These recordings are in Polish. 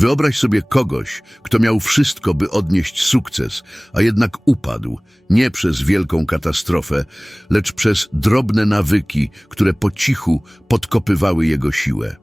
Wyobraź sobie kogoś, kto miał wszystko, by odnieść sukces, a jednak upadł, nie przez wielką katastrofę, lecz przez drobne nawyki, które po cichu podkopywały jego siłę.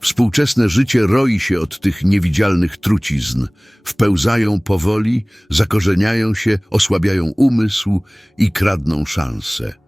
Współczesne życie roi się od tych niewidzialnych trucizn. Wpełzają powoli, zakorzeniają się, osłabiają umysł i kradną szanse.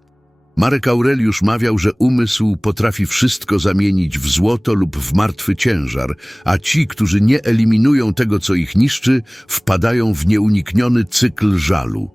Marek Aureliusz mawiał, że umysł potrafi wszystko zamienić w złoto lub w martwy ciężar, a ci, którzy nie eliminują tego, co ich niszczy, wpadają w nieunikniony cykl żalu.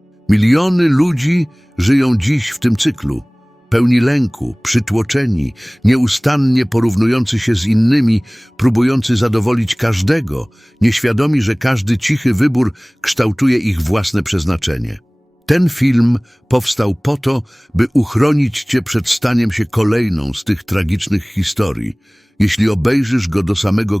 Miliony ludzi żyją dziś w tym cyklu, pełni lęku, przytłoczeni, nieustannie porównujący się z innymi, próbujący zadowolić każdego, nieświadomi, że każdy cichy wybór kształtuje ich własne przeznaczenie. Ten film powstał po to, by uchronić cię przed staniem się kolejną z tych tragicznych historii. Jeśli obejrzysz go do samego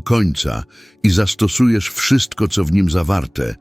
końca i zastosujesz wszystko, co w nim zawarte,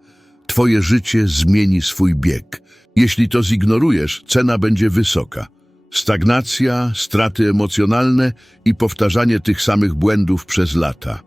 twoje życie zmieni swój bieg. Jeśli to zignorujesz, cena będzie wysoka. Stagnacja, straty emocjonalne i powtarzanie tych samych błędów przez lata.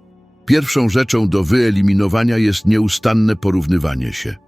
Pierwszą rzeczą do wyeliminowania jest nieustanne porównywanie się.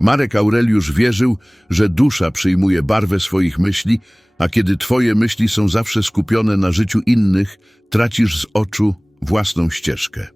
Marek Aureliusz wierzył, że dusza przyjmuje barwę swoich myśli, a kiedy twoje myśli są zawsze skupione na życiu innych, tracisz z oczu własną ścieżkę.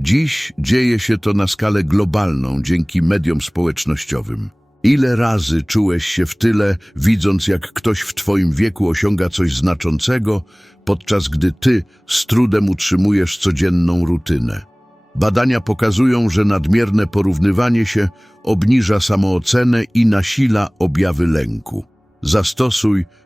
Dziś dzieje się to na skalę globalną dzięki mediom społecznościowym. Ile razy czułeś się w tyle, widząc jak ktoś w twoim wieku osiąga coś znaczącego, podczas gdy ty z trudem utrzymujesz codzienną rutynę? Badania pokazują, że nadmierne porównywanie się obniża samoocenę i nasila objawy lęku. Zastosuj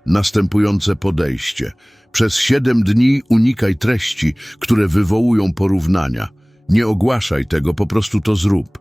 następujące podejście. Przez siedem dni unikaj treści, które wywołują porównania. Nie ogłaszaj tego, po prostu to zrób.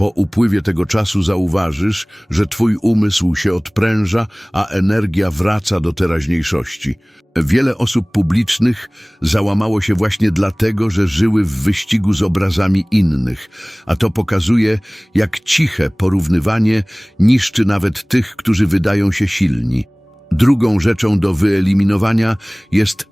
Po upływie tego czasu zauważysz, że twój umysł się odpręża, a energia wraca do teraźniejszości. Wiele osób publicznych załamało się właśnie dlatego, że żyły w wyścigu z obrazami innych, a to pokazuje, jak ciche porównywanie niszczy nawet tych, którzy wydają się silni. Drugą rzeczą do wyeliminowania jest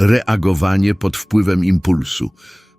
reagowanie pod wpływem impulsu.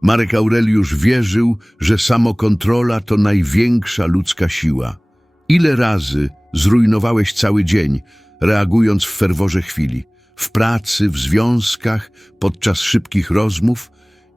Marek Aureliusz wierzył, że samokontrola to największa ludzka siła. Ile razy zrujnowałeś cały dzień, reagując w ferworze chwili? W pracy, w związkach, podczas szybkich rozmów?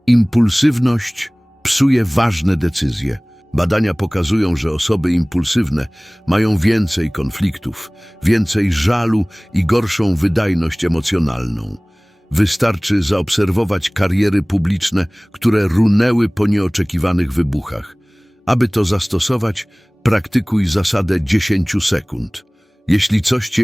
Impulsywność psuje ważne decyzje. Badania pokazują, że osoby impulsywne mają więcej konfliktów, więcej żalu i gorszą wydajność emocjonalną. Wystarczy zaobserwować kariery publiczne, które runęły po nieoczekiwanych wybuchach. Aby to zastosować, praktykuj zasadę 10 sekund. Jeśli coś cię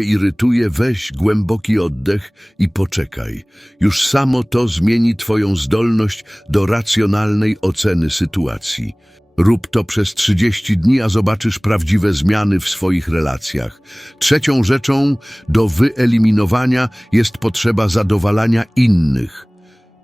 irytuje, weź głęboki oddech i poczekaj. Już samo to zmieni twoją zdolność do racjonalnej oceny sytuacji. Rób to przez 30 dni, a zobaczysz prawdziwe zmiany w swoich relacjach. Trzecią rzeczą do wyeliminowania jest potrzeba zadowalania innych.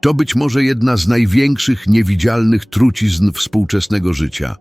To być może jedna z największych niewidzialnych trucizn współczesnego życia.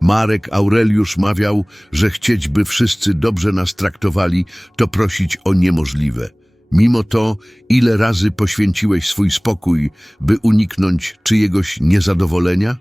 Marek Aureliusz mawiał, że chcieć, by wszyscy dobrze nas traktowali, to prosić o niemożliwe. Mimo to, ile razy poświęciłeś swój spokój, by uniknąć czyjegoś niezadowolenia?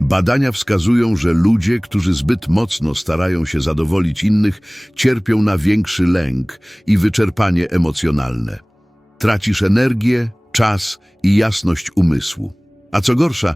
Badania wskazują, że ludzie, którzy zbyt mocno starają się zadowolić innych, cierpią na większy lęk i wyczerpanie emocjonalne. Tracisz energię, czas i jasność umysłu. A co gorsza,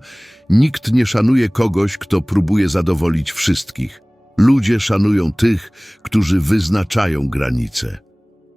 nikt nie szanuje kogoś, kto próbuje zadowolić wszystkich. Ludzie szanują tych, którzy wyznaczają granice.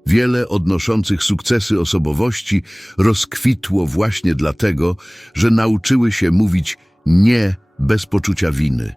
Wiele odnoszących sukcesy osobowości rozkwitło właśnie dlatego, że nauczyły się mówić nie bez poczucia winy.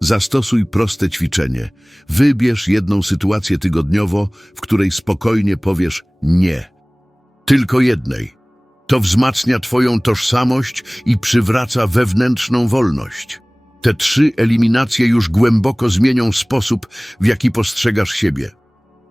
Zastosuj proste ćwiczenie. Wybierz jedną sytuację tygodniowo, w której spokojnie powiesz nie. Tylko jednej. To wzmacnia Twoją tożsamość i przywraca wewnętrzną wolność. Te trzy eliminacje już głęboko zmienią sposób, w jaki postrzegasz siebie.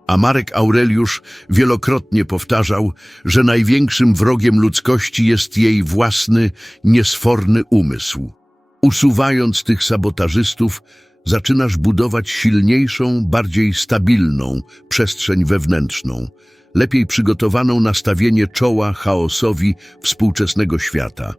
A Marek Aureliusz wielokrotnie powtarzał, że największym wrogiem ludzkości jest jej własny, niesforny umysł. Usuwając tych sabotażystów, zaczynasz budować silniejszą, bardziej stabilną przestrzeń wewnętrzną, lepiej przygotowaną na stawienie czoła chaosowi współczesnego świata.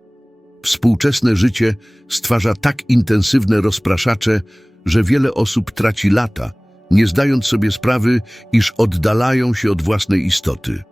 Współczesne życie stwarza tak intensywne rozpraszacze, że wiele osób traci lata, nie zdając sobie sprawy, iż oddalają się od własnej istoty.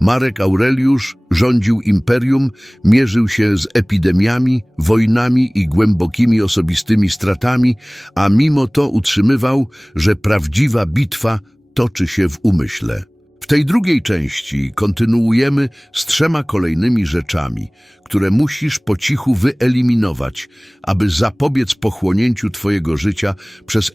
Marek Aureliusz rządził imperium, mierzył się z epidemiami, wojnami i głębokimi osobistymi stratami, a mimo to utrzymywał, że prawdziwa bitwa toczy się w umyśle. W tej drugiej części kontynuujemy z trzema kolejnymi rzeczami, które musisz po cichu wyeliminować, aby zapobiec pochłonięciu Twojego życia przez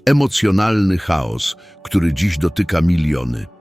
emocjonalny chaos, który dziś dotyka miliony.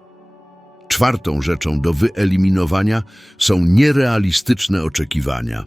Czwartą rzeczą do wyeliminowania są nierealistyczne oczekiwania.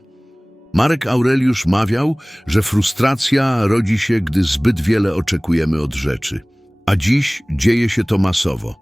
Marek Aureliusz mawiał, że frustracja rodzi się, gdy zbyt wiele oczekujemy od rzeczy. A dziś dzieje się to masowo.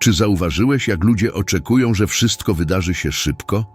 Czy zauważyłeś, jak ludzie oczekują, że wszystko wydarzy się szybko?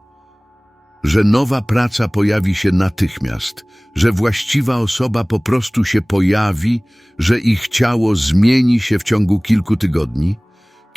Że nowa praca pojawi się natychmiast, że właściwa osoba po prostu się pojawi, że ich ciało zmieni się w ciągu kilku tygodni?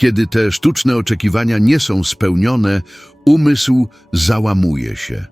Kiedy te sztuczne oczekiwania nie są spełnione, umysł załamuje się.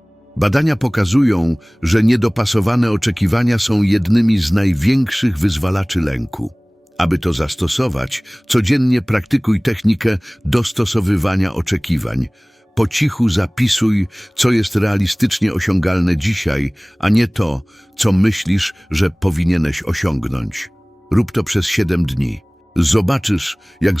Badania pokazują, że niedopasowane oczekiwania są jednymi z największych wyzwalaczy lęku. Aby to zastosować, codziennie praktykuj technikę dostosowywania oczekiwań. Po cichu zapisuj, co jest realistycznie osiągalne dzisiaj, a nie to, co myślisz, że powinieneś osiągnąć. Rób to przez siedem dni. Zobaczysz, jak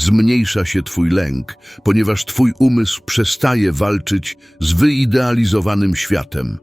zmniejsza się Twój lęk, ponieważ Twój umysł przestaje walczyć z wyidealizowanym światem.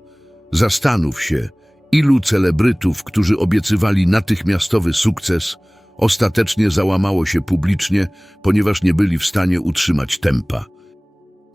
Zastanów się, ilu celebrytów, którzy obiecywali natychmiastowy sukces, ostatecznie załamało się publicznie, ponieważ nie byli w stanie utrzymać tempa.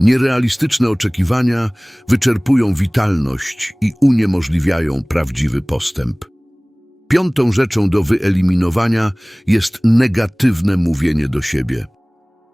Nierealistyczne oczekiwania wyczerpują witalność i uniemożliwiają prawdziwy postęp. Piątą rzeczą do wyeliminowania jest negatywne mówienie do siebie.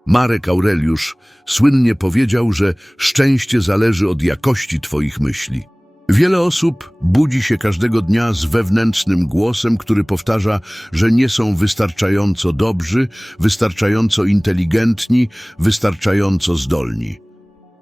Marek Aureliusz słynnie powiedział, że szczęście zależy od jakości Twoich myśli. Wiele osób budzi się każdego dnia z wewnętrznym głosem, który powtarza, że nie są wystarczająco dobrzy, wystarczająco inteligentni, wystarczająco zdolni.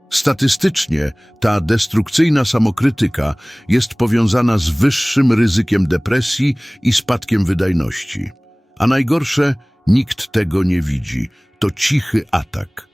Statystycznie ta destrukcyjna samokrytyka jest powiązana z wyższym ryzykiem depresji i spadkiem wydajności. A najgorsze, nikt tego nie widzi. To cichy atak.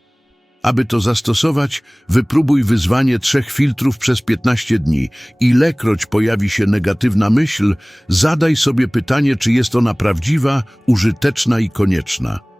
Aby to zastosować, wypróbuj wyzwanie trzech filtrów przez 15 dni. Ilekroć pojawi się negatywna myśl, zadaj sobie pytanie, czy jest ona prawdziwa, użyteczna i konieczna.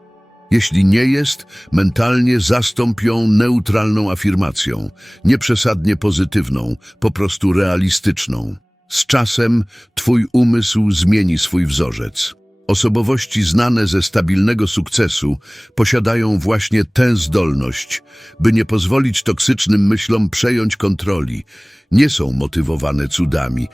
Jeśli nie jest, mentalnie zastąp ją neutralną afirmacją, nieprzesadnie pozytywną, po prostu realistyczną. Z czasem twój umysł zmieni swój wzorzec. Osobowości znane ze stabilnego sukcesu posiadają właśnie tę zdolność, by nie pozwolić toksycznym myślom przejąć kontroli. Nie są motywowane cudami,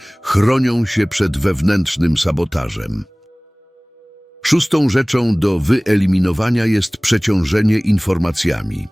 chronią się przed wewnętrznym sabotażem. Szóstą rzeczą do wyeliminowania jest przeciążenie informacjami.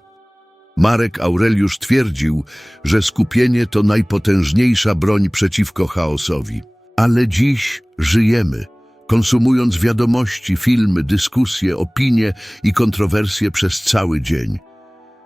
Marek Aureliusz twierdził, że skupienie to najpotężniejsza broń przeciwko chaosowi. Ale dziś żyjemy, konsumując wiadomości, filmy, dyskusje, opinie i kontrowersje przez cały dzień.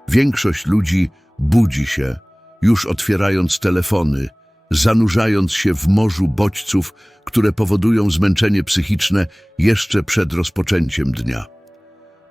Większość ludzi budzi się, już otwierając telefony, zanurzając się w morzu bodźców, które powodują zmęczenie psychiczne jeszcze przed rozpoczęciem dnia.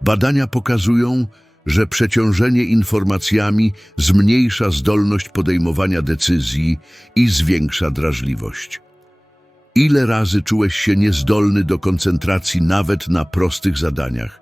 Badania pokazują, że przeciążenie informacjami zmniejsza zdolność podejmowania decyzji i zwiększa drażliwość. Ile razy czułeś się niezdolny do koncentracji nawet na prostych zadaniach?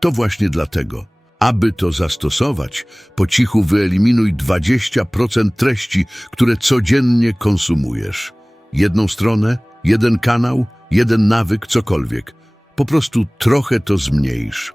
To właśnie dlatego. Aby to zastosować, po cichu wyeliminuj 20% treści, które codziennie konsumujesz. Jedną stronę, jeden kanał, jeden nawyk, cokolwiek. Po prostu trochę to zmniejsz.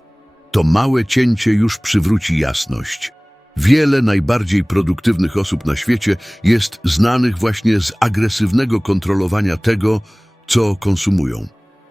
To małe cięcie już przywróci jasność. Wiele najbardziej produktywnych osób na świecie jest znanych właśnie z agresywnego kontrolowania tego, co konsumują.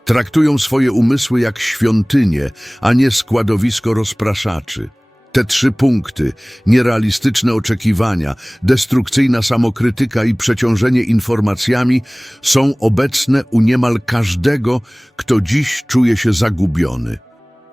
Traktują swoje umysły jak świątynie, a nie składowisko rozpraszaczy. Te trzy punkty nierealistyczne oczekiwania, destrukcyjna samokrytyka i przeciążenie informacjami są obecne u niemal każdego, kto dziś czuje się zagubiony.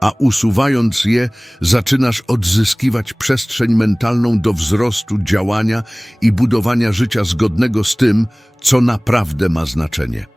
a usuwając je, zaczynasz odzyskiwać przestrzeń mentalną do wzrostu, działania i budowania życia zgodnego z tym, co naprawdę ma znaczenie.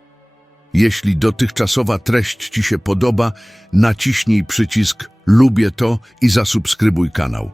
Jeśli dotychczasowa treść Ci się podoba, naciśnij przycisk Lubię to i zasubskrybuj kanał.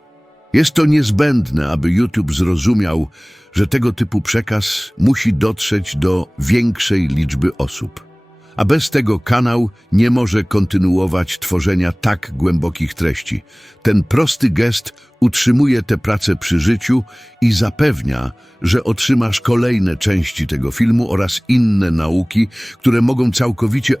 Jest to niezbędne, aby YouTube zrozumiał, że tego typu przekaz musi dotrzeć do większej liczby osób. A bez tego kanał nie może kontynuować tworzenia tak głębokich treści. Ten prosty gest utrzymuje tę pracę przy życiu i zapewnia, że otrzymasz kolejne części tego filmu oraz inne nauki, które mogą całkowicie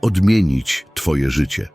odmienić Twoje życie.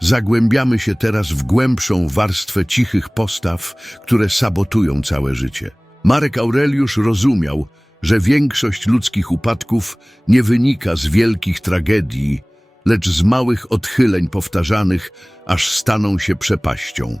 Zagłębiamy się teraz w głębszą warstwę cichych postaw, które sabotują całe życie. Marek Aureliusz rozumiał, że większość ludzkich upadków nie wynika z wielkich tragedii, lecz z małych odchyleń powtarzanych, aż staną się przepaścią.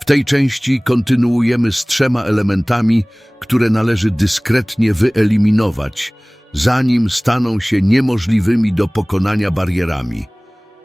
W tej części kontynuujemy z trzema elementami, które należy dyskretnie wyeliminować, zanim staną się niemożliwymi do pokonania barierami.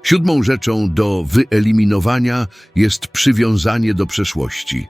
Siódmą rzeczą do wyeliminowania jest przywiązanie do przeszłości.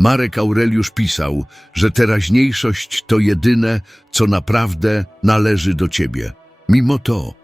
Marek Aureliusz pisał, że teraźniejszość to jedyne, co naprawdę należy do ciebie. Mimo to,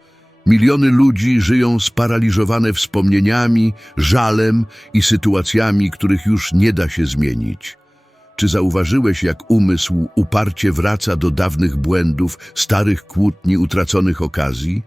miliony ludzi żyją sparaliżowane wspomnieniami, żalem i sytuacjami, których już nie da się zmienić. Czy zauważyłeś, jak umysł uparcie wraca do dawnych błędów, starych kłótni, utraconych okazji?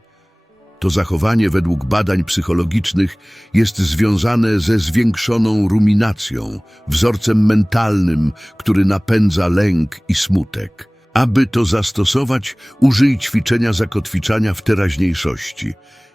To zachowanie według badań psychologicznych jest związane ze zwiększoną ruminacją, wzorcem mentalnym, który napędza lęk i smutek. Aby to zastosować, użyj ćwiczenia zakotwiczania w teraźniejszości.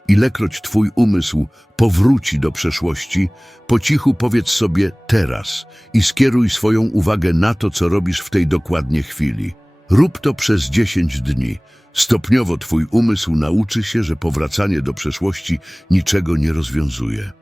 Ilekroć twój umysł powróci do przeszłości, po cichu powiedz sobie teraz i skieruj swoją uwagę na to, co robisz w tej dokładnie chwili. Rób to przez 10 dni. Stopniowo twój umysł nauczy się, że powracanie do przeszłości niczego nie rozwiązuje.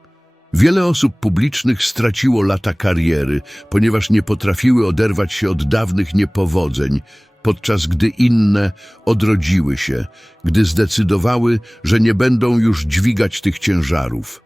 Wiele osób publicznych straciło lata kariery, ponieważ nie potrafiły oderwać się od dawnych niepowodzeń, podczas gdy inne odrodziły się, gdy zdecydowały, że nie będą już dźwigać tych ciężarów.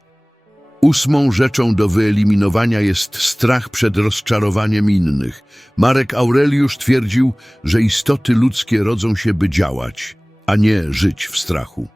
Ósmą rzeczą do wyeliminowania jest strach przed rozczarowaniem innych. Marek Aureliusz twierdził, że istoty ludzkie rodzą się, by działać, a nie żyć w strachu.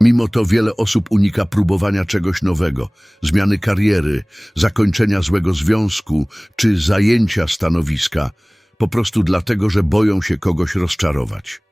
Mimo to wiele osób unika próbowania czegoś nowego, zmiany kariery, zakończenia złego związku czy zajęcia stanowiska, po prostu dlatego, że boją się kogoś rozczarować.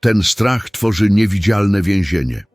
Ten strach tworzy niewidzialne więzienie.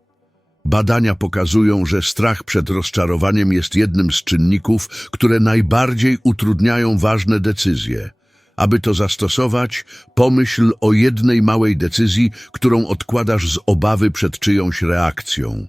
Badania pokazują, że strach przed rozczarowaniem jest jednym z czynników, które najbardziej utrudniają ważne decyzje. Aby to zastosować, pomyśl o jednej małej decyzji, którą odkładasz z obawy przed czyjąś reakcją.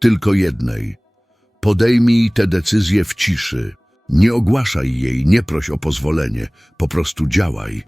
Tylko jednej. Podejmij tę decyzję w ciszy. Nie ogłaszaj jej, nie proś o pozwolenie, po prostu działaj.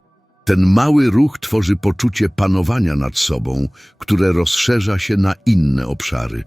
Ten mały ruch tworzy poczucie panowania nad sobą, które rozszerza się na inne obszary.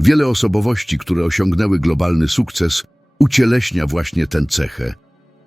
Wiele osobowości, które osiągnęły globalny sukces, ucieleśnia właśnie tę cechę.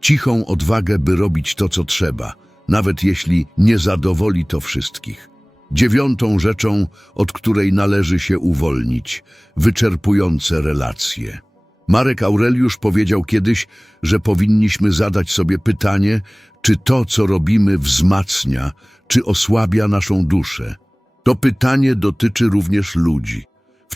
Cichą odwagę, by robić to, co trzeba, nawet jeśli nie zadowoli to wszystkich. Dziewiątą rzeczą, od której należy się uwolnić, wyczerpujące relacje. Marek Aureliusz powiedział kiedyś, że powinniśmy zadać sobie pytanie, czy to, co robimy, wzmacnia, czy osłabia naszą duszę. To pytanie dotyczy również ludzi. W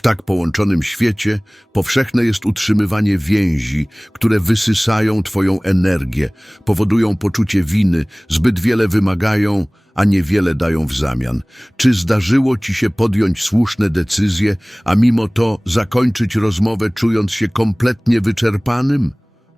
tak połączonym świecie powszechne jest utrzymywanie więzi, które wysysają Twoją energię, powodują poczucie winy, zbyt wiele wymagają, a niewiele dają w zamian. Czy zdarzyło Ci się podjąć słuszne decyzje, a mimo to zakończyć rozmowę czując się kompletnie wyczerpanym?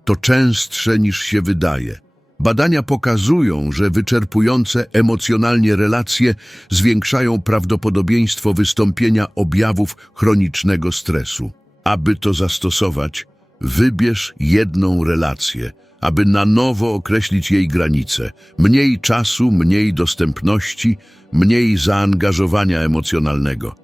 To częstsze niż się wydaje. Badania pokazują, że wyczerpujące emocjonalnie relacje zwiększają prawdopodobieństwo wystąpienia objawów chronicznego stresu. Aby to zastosować, wybierz jedną relację, aby na nowo określić jej granice. Mniej czasu, mniej dostępności, mniej zaangażowania emocjonalnego.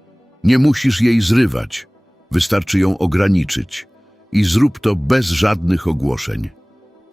Nie musisz jej zrywać, wystarczy ją ograniczyć i zrób to bez żadnych ogłoszeń.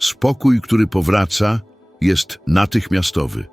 Spokój, który powraca, jest natychmiastowy.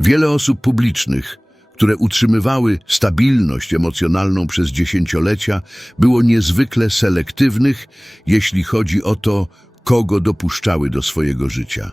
Wiele osób publicznych, które utrzymywały stabilność emocjonalną przez dziesięciolecia, było niezwykle selektywnych, jeśli chodzi o to, kogo dopuszczały do swojego życia.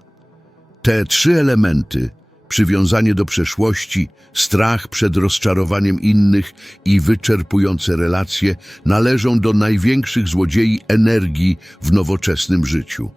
Te trzy elementy przywiązanie do przeszłości, strach przed rozczarowaniem innych i wyczerpujące relacje należą do największych złodziei energii w nowoczesnym życiu.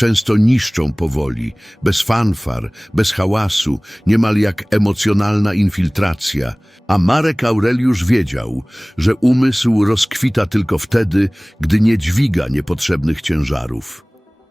Często niszczą powoli, bez fanfar, bez hałasu, niemal jak emocjonalna infiltracja. A Marek Aureliusz wiedział, że umysł rozkwita tylko wtedy, gdy nie dźwiga niepotrzebnych ciężarów.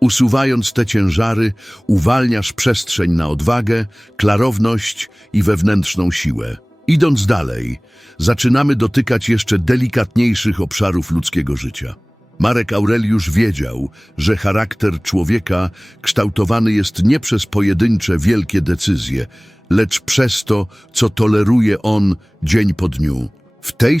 Usuwając te ciężary, uwalniasz przestrzeń na odwagę, klarowność i wewnętrzną siłę. Idąc dalej, zaczynamy dotykać jeszcze delikatniejszych obszarów ludzkiego życia. Marek Aureliusz wiedział, że charakter człowieka kształtowany jest nie przez pojedyncze wielkie decyzje, lecz przez to, co toleruje on dzień po dniu. W tej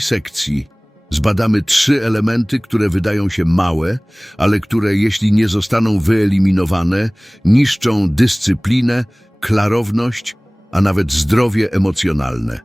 sekcji Zbadamy trzy elementy, które wydają się małe, ale które, jeśli nie zostaną wyeliminowane, niszczą dyscyplinę, klarowność, a nawet zdrowie emocjonalne.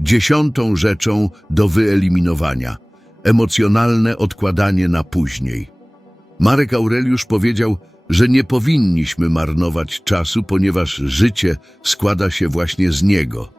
Dziesiątą rzeczą do wyeliminowania emocjonalne odkładanie na później. Marek Aureliusz powiedział, że nie powinniśmy marnować czasu, ponieważ życie składa się właśnie z niego.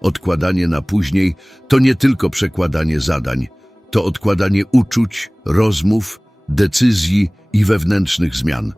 Odkładanie na później to nie tylko przekładanie zadań, to odkładanie uczuć, rozmów, decyzji i wewnętrznych zmian.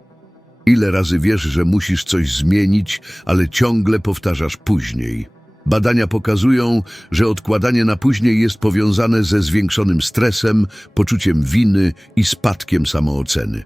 Ile razy wiesz, że musisz coś zmienić, ale ciągle powtarzasz później. Badania pokazują, że odkładanie na później jest powiązane ze zwiększonym stresem, poczuciem winy i spadkiem samooceny.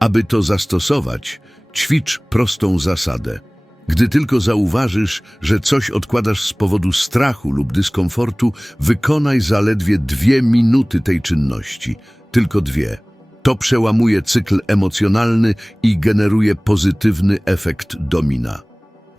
Aby to zastosować, ćwicz prostą zasadę. Gdy tylko zauważysz, że coś odkładasz z powodu strachu lub dyskomfortu, wykonaj zaledwie dwie minuty tej czynności. Tylko dwie. To przełamuje cykl emocjonalny i generuje pozytywny efekt domina.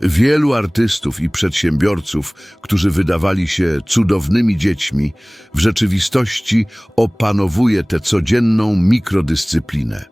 Wielu artystów i przedsiębiorców, którzy wydawali się cudownymi dziećmi, w rzeczywistości opanowuje tę codzienną mikrodyscyplinę.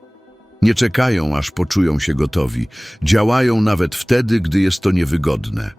Nie czekają, aż poczują się gotowi. Działają nawet wtedy, gdy jest to niewygodne.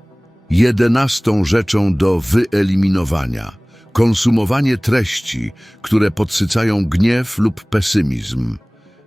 Jedenastą rzeczą do wyeliminowania konsumowanie treści, które podsycają gniew lub pesymizm.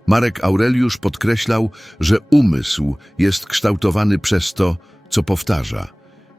Marek Aureliusz podkreślał, że umysł jest kształtowany przez to, co powtarza.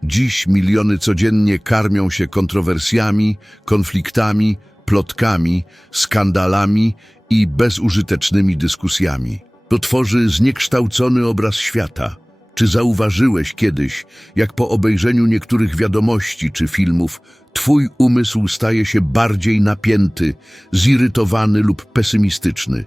Dziś miliony codziennie karmią się kontrowersjami, konfliktami, plotkami, skandalami i bezużytecznymi dyskusjami. To tworzy zniekształcony obraz świata. Czy zauważyłeś kiedyś, jak po obejrzeniu niektórych wiadomości czy filmów twój umysł staje się bardziej napięty, zirytowany lub pesymistyczny?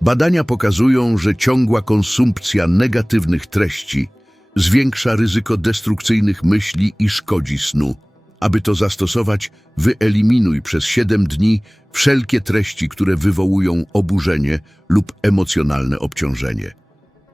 Badania pokazują, że ciągła konsumpcja negatywnych treści zwiększa ryzyko destrukcyjnych myśli i szkodzi snu. Aby to zastosować, wyeliminuj przez 7 dni wszelkie treści, które wywołują oburzenie lub emocjonalne obciążenie.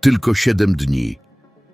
Tylko 7 dni.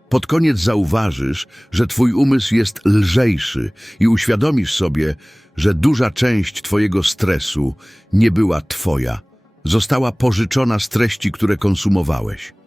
Pod koniec zauważysz, że twój umysł jest lżejszy i uświadomisz sobie, że duża część twojego stresu nie była twoja. Została pożyczona z treści, które konsumowałeś.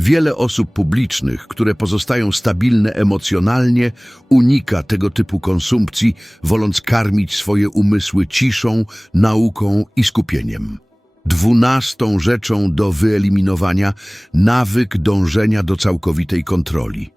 Wiele osób publicznych, które pozostają stabilne emocjonalnie, unika tego typu konsumpcji, woląc karmić swoje umysły ciszą, nauką i skupieniem. Dwunastą rzeczą do wyeliminowania nawyk dążenia do całkowitej kontroli.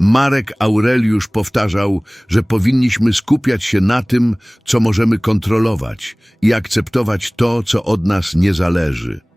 Marek Aureliusz powtarzał, że powinniśmy skupiać się na tym, co możemy kontrolować i akceptować to, co od nas nie zależy.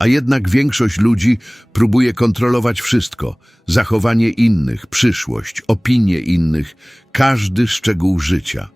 A jednak większość ludzi próbuje kontrolować wszystko: zachowanie innych, przyszłość, opinie innych, każdy szczegół życia.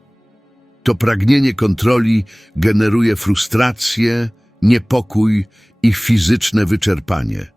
To pragnienie kontroli generuje frustrację, niepokój i fizyczne wyczerpanie.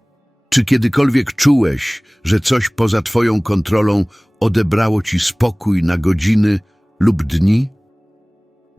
Czy kiedykolwiek czułeś, że coś poza Twoją kontrolą odebrało Ci spokój na godziny lub dni?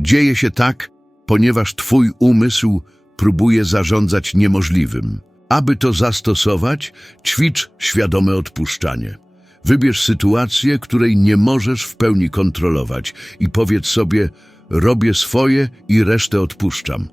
Dzieje się tak, ponieważ Twój umysł próbuje zarządzać niemożliwym. Aby to zastosować, ćwicz świadome odpuszczanie. Wybierz sytuację, której nie możesz w pełni kontrolować i powiedz sobie, robię swoje i resztę odpuszczam.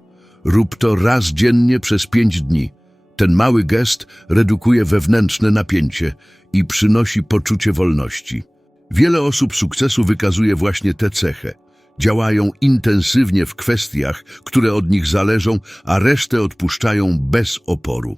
Rób to raz dziennie przez pięć dni. Ten mały gest redukuje wewnętrzne napięcie i przynosi poczucie wolności. Wiele osób sukcesu wykazuje właśnie tę cechę. Działają intensywnie w kwestiach, które od nich zależą, a resztę odpuszczają bez oporu.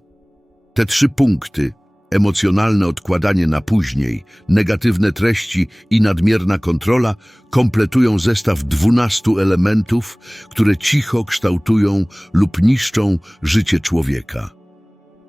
Te trzy punkty emocjonalne odkładanie na później, negatywne treści i nadmierna kontrola kompletują zestaw 12 elementów, które cicho kształtują lub niszczą życie człowieka.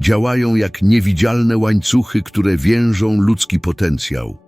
Działają jak niewidzialne łańcuchy, które więżą ludzki potencjał.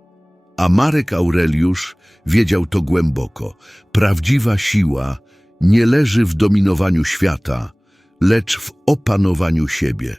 A Marek Aureliusz wiedział to głęboko. Prawdziwa siła nie leży w dominowaniu świata, lecz w opanowaniu siebie.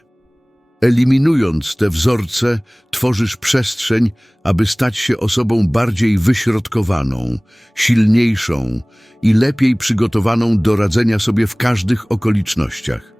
Eliminując te wzorce, tworzysz przestrzeń, aby stać się osobą bardziej wyśrodkowaną, silniejszą i lepiej przygotowaną do radzenia sobie w każdych okolicznościach.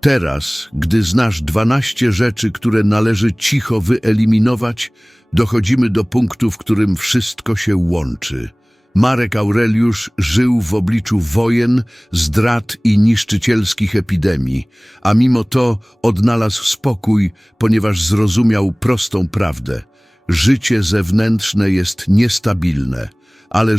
Teraz, gdy znasz 12 rzeczy, które należy cicho wyeliminować, dochodzimy do punktu, w którym wszystko się łączy. Marek Aureliusz żył w obliczu wojen, zdrad i niszczycielskich epidemii, a mimo to odnalazł spokój, ponieważ zrozumiał prostą prawdę. Życie zewnętrzne jest niestabilne, ale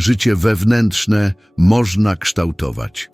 życie wewnętrzne można kształtować.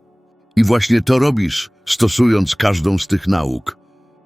I właśnie to robisz, stosując każdą z tych nauk.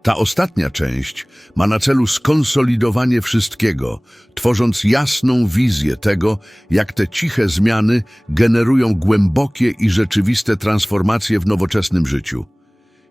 Ta ostatnia część ma na celu skonsolidowanie wszystkiego, tworząc jasną wizję tego, jak te ciche zmiany generują głębokie i rzeczywiste transformacje w nowoczesnym życiu.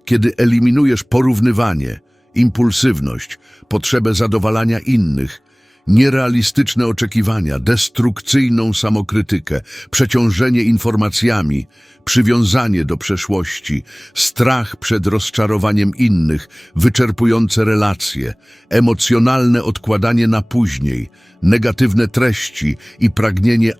Kiedy eliminujesz porównywanie, impulsywność, potrzebę zadowalania innych, nierealistyczne oczekiwania, destrukcyjną samokrytykę, przeciążenie informacjami, przywiązanie do przeszłości, strach przed rozczarowaniem innych, wyczerpujące relacje, emocjonalne odkładanie na później, negatywne treści i pragnienie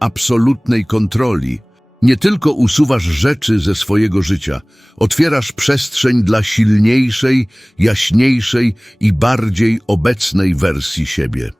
absolutnej kontroli. Nie tylko usuwasz rzeczy ze swojego życia, otwierasz przestrzeń dla silniejszej, jaśniejszej i bardziej obecnej wersji siebie.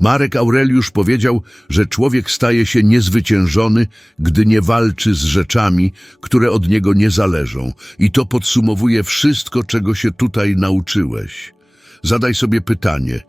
Marek Aureliusz powiedział, że człowiek staje się niezwyciężony, gdy nie walczy z rzeczami, które od niego nie zależą. I to podsumowuje wszystko, czego się tutaj nauczyłeś. Zadaj sobie pytanie,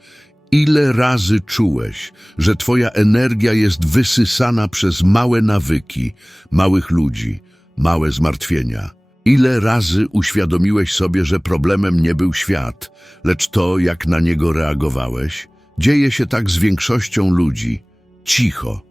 ile razy czułeś, że twoja energia jest wysysana przez małe nawyki, małych ludzi, małe zmartwienia? Ile razy uświadomiłeś sobie, że problemem nie był świat, lecz to, jak na niego reagowałeś? Dzieje się tak z większością ludzi, cicho,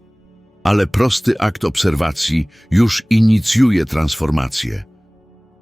ale prosty akt obserwacji już inicjuje transformację.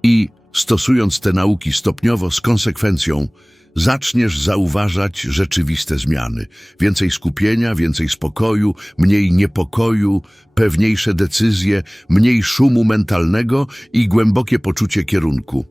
I stosując te nauki stopniowo z konsekwencją, zaczniesz zauważać rzeczywiste zmiany. Więcej skupienia, więcej spokoju, mniej niepokoju, pewniejsze decyzje, mniej szumu mentalnego i głębokie poczucie kierunku.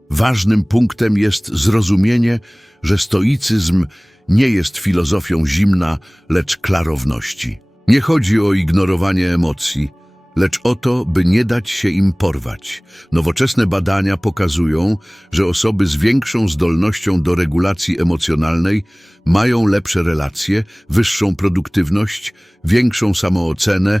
Ważnym punktem jest zrozumienie, że stoicyzm nie jest filozofią zimna, lecz klarowności. Nie chodzi o ignorowanie emocji, lecz o to, by nie dać się im porwać. Nowoczesne badania pokazują, że osoby z większą zdolnością do regulacji emocjonalnej mają lepsze relacje, wyższą produktywność, większą samoocenę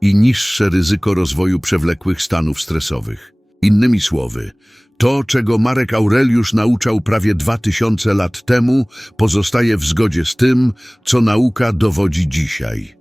i niższe ryzyko rozwoju przewlekłych stanów stresowych. Innymi słowy, to, czego Marek Aureliusz nauczał prawie dwa tysiące lat temu, pozostaje w zgodzie z tym, co nauka dowodzi dzisiaj.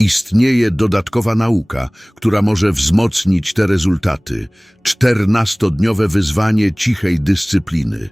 Istnieje dodatkowa nauka, która może wzmocnić te rezultaty. Czternastodniowe wyzwanie cichej dyscypliny.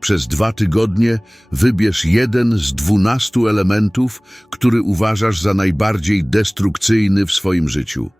Przez dwa tygodnie wybierz jeden z dwunastu elementów, który uważasz za najbardziej destrukcyjny w swoim życiu.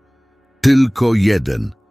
Tylko jeden –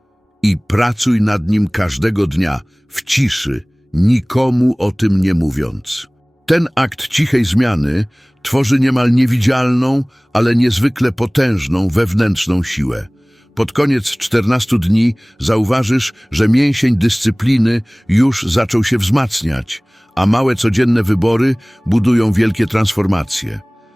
i pracuj nad nim każdego dnia, w ciszy, nikomu o tym nie mówiąc. Ten akt cichej zmiany tworzy niemal niewidzialną, ale niezwykle potężną wewnętrzną siłę. Pod koniec 14 dni zauważysz, że mięsień dyscypliny już zaczął się wzmacniać, a małe codzienne wybory budują wielkie transformacje.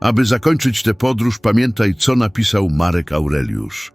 Aby zakończyć tę podróż, pamiętaj, co napisał Marek Aureliusz.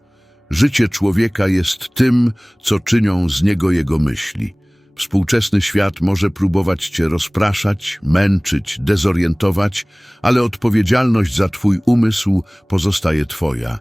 Życie człowieka jest tym, co czynią z niego jego myśli. Współczesny świat może próbować cię rozpraszać, męczyć, dezorientować, ale odpowiedzialność za twój umysł pozostaje twoja.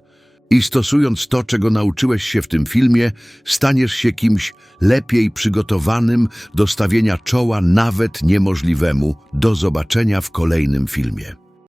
I stosując to, czego nauczyłeś się w tym filmie, staniesz się kimś lepiej przygotowanym do stawienia czoła nawet niemożliwemu. Do zobaczenia w kolejnym filmie.